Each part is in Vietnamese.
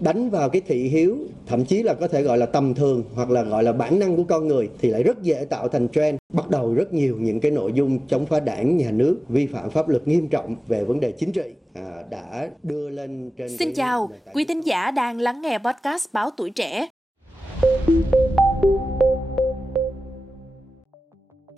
Đánh vào cái thị hiếu, thậm chí là có thể gọi là tầm thường hoặc là gọi là bản năng của con người thì lại rất dễ tạo thành trend. Bắt đầu rất nhiều những cái nội dung chống phá đảng, nhà nước, vi phạm pháp luật nghiêm trọng về vấn đề chính trị à, đã đưa lên trên Xin chào, quý thính giả đang lắng nghe podcast Báo Tuổi Trẻ.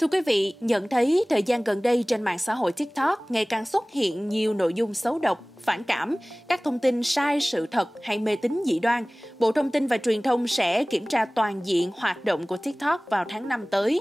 Thưa quý vị, nhận thấy thời gian gần đây trên mạng xã hội TikTok ngày càng xuất hiện nhiều nội dung xấu độc, phản cảm, các thông tin sai sự thật hay mê tín dị đoan. Bộ Thông tin và Truyền thông sẽ kiểm tra toàn diện hoạt động của TikTok vào tháng 5 tới.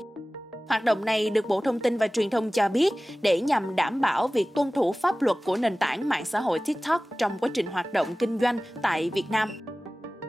Hoạt động này được Bộ Thông tin và Truyền thông cho biết để nhằm đảm bảo việc tuân thủ pháp luật của nền tảng mạng xã hội TikTok trong quá trình hoạt động kinh doanh tại Việt Nam.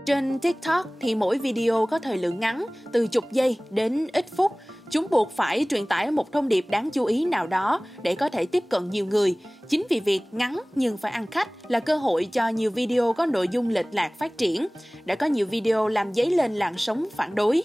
Trên TikTok thì mỗi video có thời lượng ngắn, từ chục giây đến ít phút. Chúng buộc phải truyền tải một thông điệp đáng chú ý nào đó để có thể tiếp cận nhiều người. Chính vì việc ngắn nhưng phải ăn khách là cơ hội cho nhiều video có nội dung lệch lạc phát triển. Đã có nhiều video làm dấy lên làn sóng phản đối.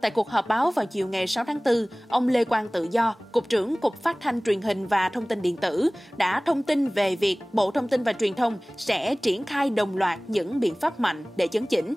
Tại cuộc họp báo vào chiều ngày 6 tháng 4, ông Lê Quang Tự Do, Cục trưởng Cục Phát thanh Truyền hình và Thông tin Điện tử, đã thông tin về việc Bộ Thông tin và Truyền thông sẽ triển khai đồng loạt những biện pháp mạnh để chấn chỉnh.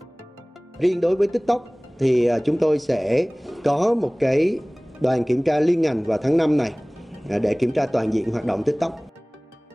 Riêng đối với TikTok thì à, chúng tôi sẽ có một cái đoàn kiểm tra liên ngành vào tháng 5 này à, để kiểm tra toàn diện hoạt động TikTok.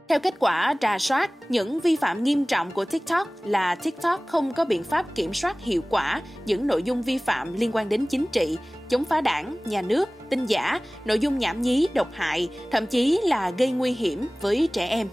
Theo kết quả trà soát, những vi phạm nghiêm trọng của TikTok là TikTok không có biện pháp kiểm soát hiệu quả những nội dung vi phạm liên quan đến chính trị, chống phá đảng, nhà nước, tin giả, nội dung nhảm nhí, độc hại, thậm chí là gây nguy hiểm với trẻ em.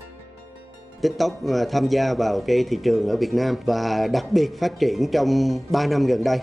TikTok ờ, tham gia vào cái thị trường ở Việt Nam và đặc biệt phát triển trong 3 năm gần đây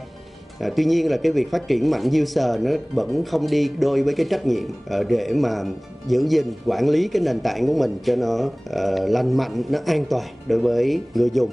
À, tuy nhiên là cái việc phát triển mạnh user nó vẫn không đi đôi với cái trách nhiệm à, để mà giữ gìn quản lý cái nền tảng của mình cho nó à, lành mạnh nó an toàn đối với người dùng.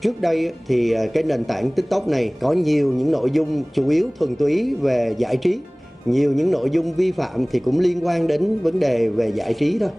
Trước đây thì à, cái nền tảng tiktok này có nhiều những nội dung chủ yếu thuần túy về giải trí. Nhiều những nội dung vi phạm thì cũng liên quan đến vấn đề về giải trí thôi.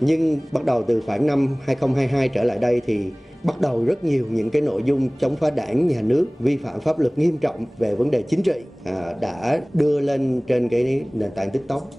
Nhưng bắt đầu từ khoảng năm 2022 trở lại đây thì bắt đầu rất nhiều những cái nội dung chống phá đảng nhà nước vi phạm pháp luật nghiêm trọng về vấn đề chính trị à, đã đưa lên trên cái nền tảng tiktok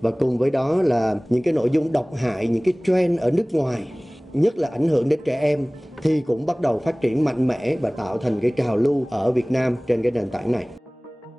và cùng với đó là những cái nội dung độc hại những cái trend ở nước ngoài nhất là ảnh hưởng đến trẻ em thì cũng bắt đầu phát triển mạnh mẽ và tạo thành cái trào lưu ở Việt Nam trên cái nền tảng này.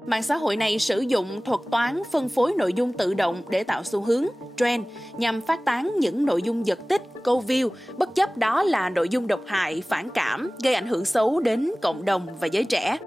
Mạng xã hội này sử dụng thuật toán phân phối nội dung tự động để tạo xu hướng, trend nhằm phát tán những nội dung giật tích, câu view, bất chấp đó là nội dung độc hại, phản cảm, gây ảnh hưởng xấu đến cộng đồng và giới trẻ.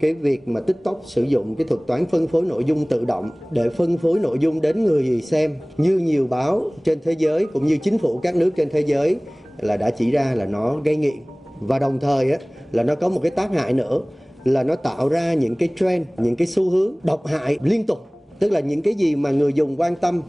Cái việc mà TikTok sử dụng cái thuật toán phân phối nội dung tự động để phân phối nội dung đến người xem như nhiều báo trên thế giới cũng như chính phủ các nước trên thế giới là đã chỉ ra là nó gây nghiện. Và đồng thời á, là nó có một cái tác hại nữa là nó tạo ra những cái trend, những cái xu hướng độc hại liên tục. Tức là những cái gì mà người dùng quan tâm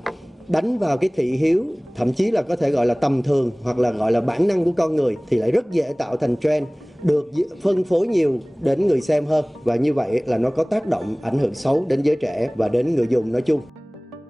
đánh vào cái thị hiếu, thậm chí là có thể gọi là tầm thường hoặc là gọi là bản năng của con người thì lại rất dễ tạo thành trend, được phân phối nhiều đến người xem hơn. Và như vậy là nó có tác động ảnh hưởng xấu đến giới trẻ và đến người dùng nói chung.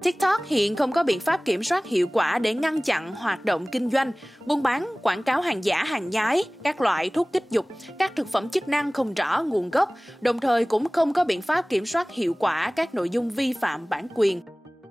TikTok hiện không có biện pháp kiểm soát hiệu quả để ngăn chặn hoạt động kinh doanh, buôn bán, quảng cáo hàng giả, hàng nhái, các loại thuốc kích dục, các thực phẩm chức năng không rõ nguồn gốc, đồng thời cũng không có biện pháp kiểm soát hiệu quả các nội dung vi phạm bản quyền.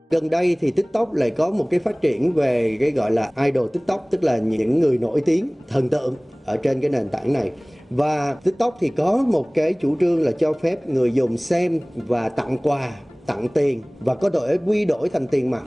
Gần đây thì TikTok lại có một cái phát triển về cái gọi là idol TikTok, tức là những người nổi tiếng, thần tượng ở trên cái nền tảng này. Và TikTok thì có một cái chủ trương là cho phép người dùng xem và tặng quà tặng tiền và có thể quy đổi thành tiền mặt.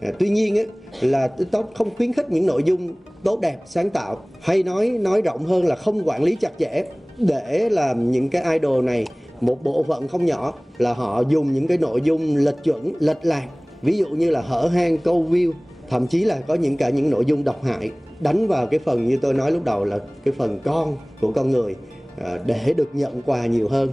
À, tuy nhiên ấy, là TikTok không khuyến khích những nội dung tốt đẹp sáng tạo. Hay nói nói rộng hơn là không quản lý chặt chẽ để làm những cái idol này một bộ phận không nhỏ là họ dùng những cái nội dung lệch chuẩn lệch lạc. Ví dụ như là hở hang câu view thậm chí là có những cả những nội dung độc hại. Đánh vào cái phần như tôi nói lúc đầu là cái phần con của con người à, để được nhận quà nhiều hơn.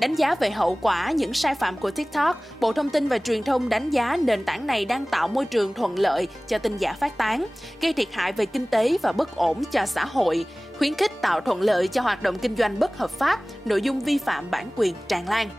Đánh giá về hậu quả những sai phạm của TikTok, Bộ Thông tin và Truyền thông đánh giá nền tảng này đang tạo môi trường thuận lợi cho tin giả phát tán, gây thiệt hại về kinh tế và bất ổn cho xã hội, khuyến khích tạo thuận lợi cho hoạt động kinh doanh bất hợp pháp, nội dung vi phạm bản quyền tràn lan.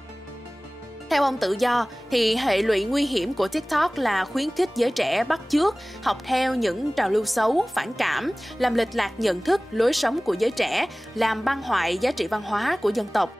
Theo ông tự do, thì hệ lụy nguy hiểm của TikTok là khuyến khích giới trẻ bắt chước, học theo những trào lưu xấu, phản cảm, làm lệch lạc nhận thức, lối sống của giới trẻ, làm băng hoại giá trị văn hóa của dân tộc.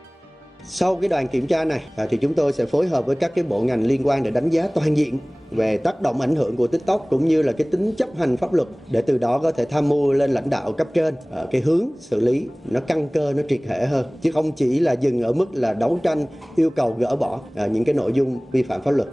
Sau cái đoàn kiểm tra này à, thì chúng tôi sẽ phối hợp với các cái bộ ngành liên quan để đánh giá toàn diện về tác động ảnh hưởng của TikTok cũng như là cái tính chấp hành pháp luật để từ đó có thể tham mưu lên lãnh đạo cấp trên ở cái hướng xử lý nó căn cơ nó triệt hệ hơn chứ không chỉ là dừng ở mức là đấu tranh yêu cầu gỡ bỏ à, những cái nội dung vi phạm pháp luật.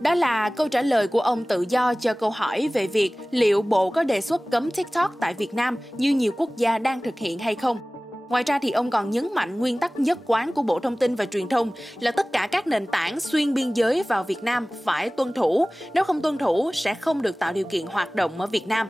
Đó là câu trả lời của ông tự do cho câu hỏi về việc liệu Bộ có đề xuất cấm TikTok tại Việt Nam như nhiều quốc gia đang thực hiện hay không. Ngoài ra thì ông còn nhấn mạnh nguyên tắc nhất quán của Bộ Thông tin và Truyền thông là tất cả các nền tảng xuyên biên giới vào Việt Nam phải tuân thủ, nếu không tuân thủ sẽ không được tạo điều kiện hoạt động ở Việt Nam.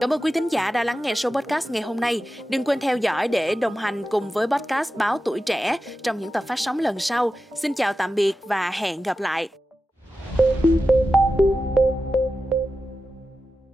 Cảm ơn quý thính giả đã lắng nghe số podcast ngày hôm nay. Đừng quên theo dõi để đồng hành cùng với podcast Báo Tuổi Trẻ trong những tập phát sóng lần sau. Xin chào tạm biệt và hẹn gặp lại.